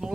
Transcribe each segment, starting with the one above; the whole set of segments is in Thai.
โอ้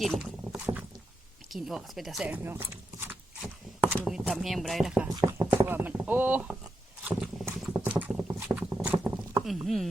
กลิ่นกลิ่นออกเป็นแต่แสบพี่น้องดูนี่ตำแห้งไปได้นะคะเพราะว่ามันโอ้อือหือ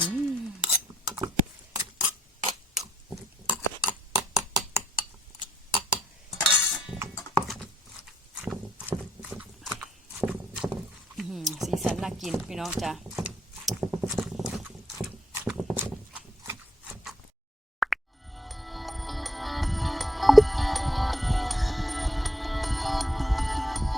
อื้อหือสีสันน่ากินพี่น้องจ้ะ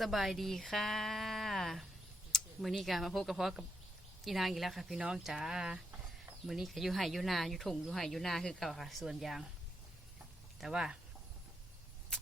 สบายดีค่ะมื้อนี้ก็มาพบกับพ่อกับอีนางอีกแล้วค่ะ พี่น้องจ้ามื้อนี้ก็อยู่ไห่อยู่นาอยู่ถุงอยู่ไห่อยู่นาคือเก่าค่ะส่วนยาง แต่ว่า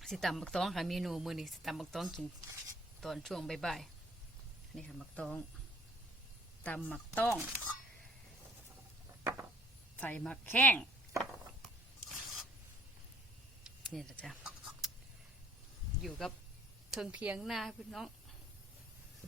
สิตำบักตองค่ะเมนูมื้อนี้สิตำบักตองกินตอนช่วงบ่ายๆนี่ค่ะบักตองตำบักต้อง ใส่มักแข้งนี่แหละจ้ะอยู่กับ เทิงเทียงหน้าพี่น้อง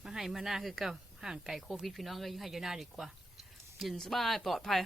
มาให้มาหน้าคือเก่าห่างไก่โควิดพี่น้องก็อยู่ให้อยู่หน้าดีกว่าเยินสบายปลอดภัย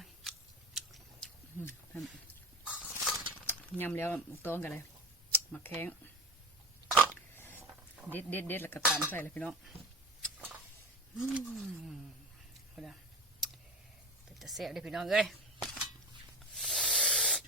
ยำแล้วต้นกันเลยมาแข้งเด็ดเด็ดเด็ดแล้วก็ตามใส่เลยพี่น้องอืมเป็นตะเสะได้อพี่น้องเอ้ย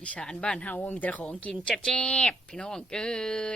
อีสานบ้านเฮามีแต่ของกินแจ๊บๆพี่น้องเอ้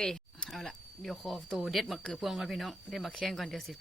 ยเอาละ เดี๋ยวขอตัวเด็ดมาเกือพวงก่อนพี่น้องเด็ดมาแข้งก่อนเดี๋ยวสิ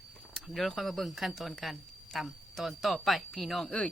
เดี๋ยวเราค่อยมาเบิ่งขั้นตอนการตำตอนต่อไปพี่น้องเอ้ย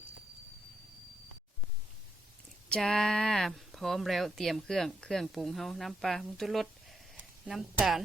จ้า พร้อมแล้วเตรียมเครื่องเครื่องปรุงเฮาน้ำปลาผงชูรสน้ำตาล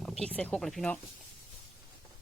เอาพริกใส่โคกเลยพี่น้อง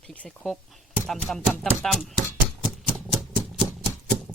พริกใส่โคกตำตำตำตำตำ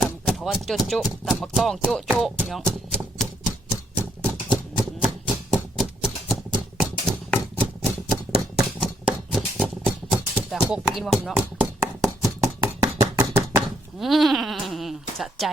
ตำกระท้อนโจ๊ะโจ๊ะตำมะกต้องโจ๊ะโจ๊ะพี่น้อง แต่โคกไปกินว่าผมเนาะอืมสะใจ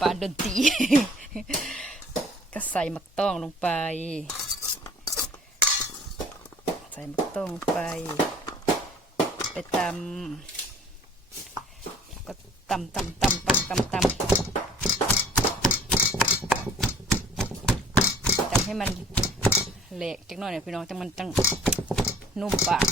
ปาดนตีก็ใส่หมักต้องลงไป ใส่หมักต้องลงไป ไปตำก็ตำตำตำตำตำตำตำให้มันเละจักหน่อยเนี่ยพี่น้องจังมันจัง นุ่มปาก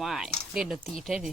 ว้ายเล่นดนตรีแท้ดิ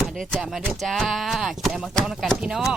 มาเด้อจ้า มาเด้อจ้าคิดแต่มาต้องนกันพี่น้อง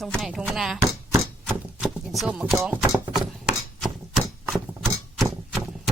ต้องให้ทงนากินส้มมักต้อง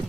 อื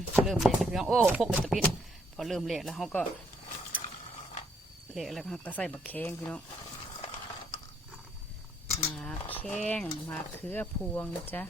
มเริ่มเละแล้วพี่น้ องโอ้พกเลยตะพิษพอเริ่มเละแล้วเขาก็เละแล้วเขาก็ใส่บักแข้งพี่น้องมาแข้งมาเคือพวงนะจ๊ะ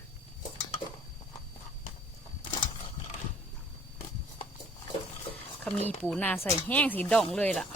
เขามีปูนาใส่แห้งสีดองเลยล่ะ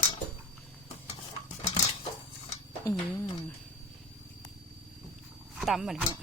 อืมตำมันพี่น้อง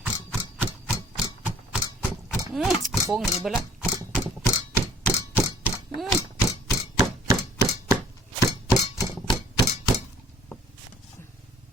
อืมโค้งหนีเบิดละ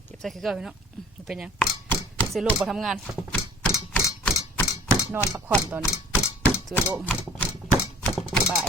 เก็บใส่คือเก่าพี่เนาะอืมมันเป็นยังซื้อโลกมาทำงาน นอนพักผ่อนตอนนี้ซื้อโลกบ่าย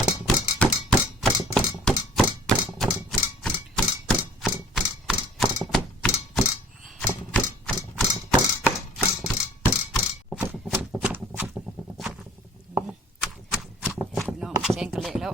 พี่น้องแข่งกันเละแล้ว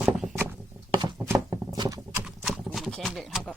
มัน แข็งเด็กเขาก็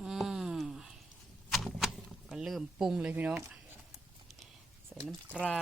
อืมก็เริ่มปรุงเลยพี่น้องใส่น้ำปลา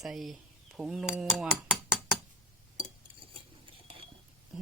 ใส่ผงนัว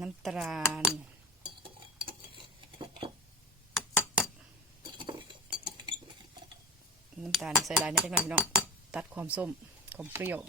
น้ำตาลน้ำตาลใส่ลายนิดหน่อยพี่น้อง ตัดความส้ม ความเปรี้ยว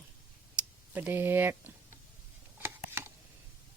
ประเด็ก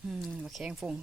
อืมมาแข็งฟง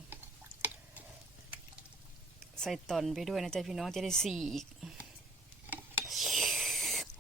ใส่ตอนไปด้วยนะจ๊ะพี่น้องจะได้สีอีก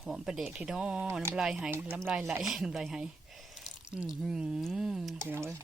หอมประเด็กที่น้องน้ำลายไหายน้ำลายไหลน้ำลายไหายอือหือพี่น้องเอ้ย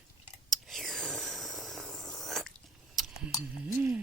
อื้อหือ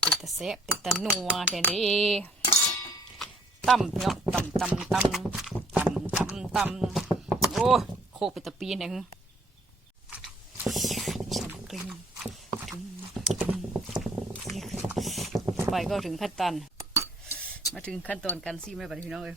เป็ดตะแซะเป็ดตะนัวแทนดี ตำพี่น้องตำตำตำตำตำตำโอ้โคกเป็ดตะปีนเนี่ยฉันกลิ้งถึงไปก็ถึงขั้นตอนมาถึงขั้นตอนการซีไม่บัดนี้พี่น้องเอ้ย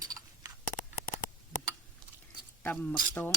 ตำหมักโต้ง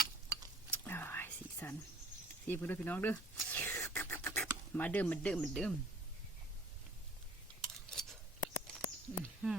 อ้ายสีสันซีเพื่อนพี่น้องเด้อมาเดิมมาเดิมมาเดิมอื้อหือ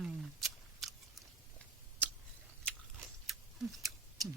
อื้อหือ ส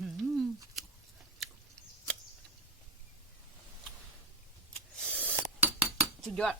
ุดยอด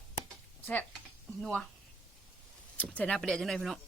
แซ่บนัวใส่หน้าประเดี๋ยวจังเลยพี่น้อง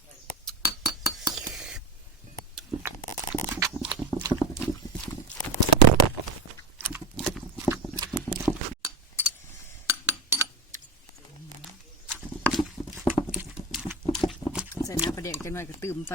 ใส่น้ำปลาแดกจังหน่อยก็ตื่มไป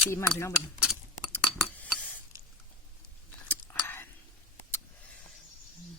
ซีใหม่พี่น้องบัดนี้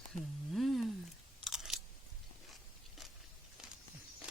อื้อหือ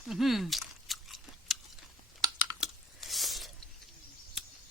อื้อหือ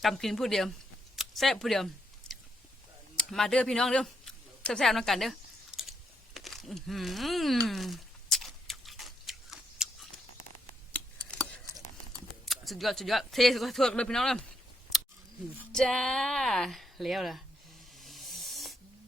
จำกินผู้เดียวแซ่บผู้เดียวมาเด้อพี่น้องเด้อแซ่บๆน้องกันเด้อสุดยอดสุดยอดเทสุดทั่วเลยพี่น้องเลยจ้าแล้วล่ะ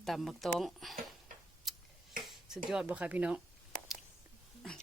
ตำมักตอง สุดยอดบ่ค่ะพี่น้อง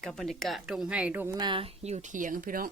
กับบรรยากาศตรงให้ตรงนาอยู่เถียงพี่น้อง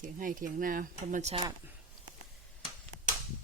ถียงให้เถียงนาธรรมชาติ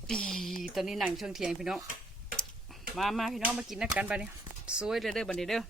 ปีตอนนี้นั่งช่วงเถียงพี่น้อง มามาพี่น้องมากินนักกันไปนี่สวยเลยเด้อบันนี้เด้อ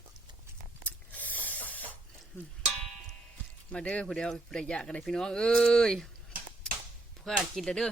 มาเด้อผู้เดียวผู้ใดอยากกันเลยพี่น้องเอ้ยเพื่อกินเด้อเด้อ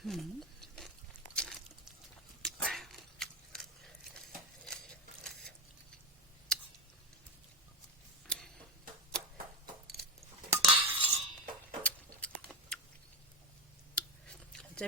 ใจ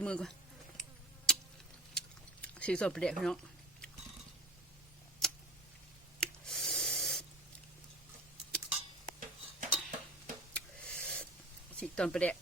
มือก่อนสีสดประเดี๋ยวพี่น้องสีตอนประเดี๋ยว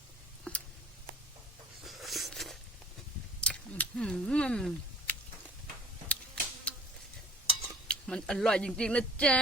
อื้อหือ มันอร่อยจริงๆนะจ๊ะ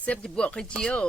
เซฟจะบวกไข่เจียว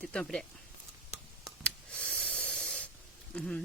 ติดต้นไปเด็กอื้อหือ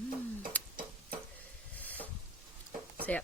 แซ่บ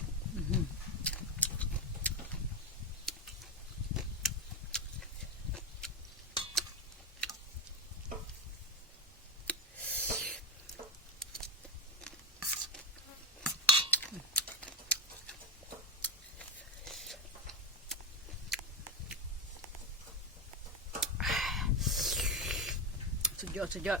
ยอดสุดยอด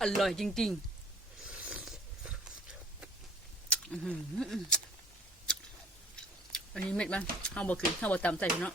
อร่อยจริงๆอันนี้เม็ดมันข้าวบกินข้าวบตำใส่เนาะ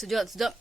สุดยอดสุดยอด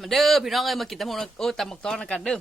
มาเด้อพี่น้องเอ้ยมากินตะหมกโอ้ตำหมกต้อนกันเด้อ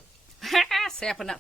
แซ่บขนาด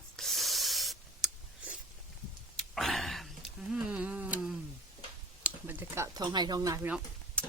บรรยากาศท้องไห้ท้องนาพี่น้อง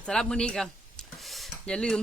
สำหรับมื้อนี้ก็อย่าลืม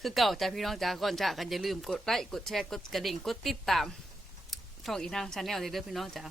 คือเก่าจ้าพี่น้องจ้าก่อนจ้ากันอย่าลืมกดไลค์กดแชร์กดกระดิ่งกดติดตามช่องอีนางชาแนลเด้อพี่น้องจ้า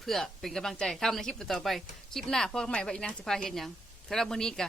เพื่อเป็นกำลังใจทำในคลิปต่อไปคลิปหน้าพ่อใหม่ว่าอีนางจะพาเห็นยังสำหรับมื้อนี้ก็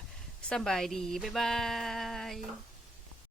สบายดี บ๊ายบาย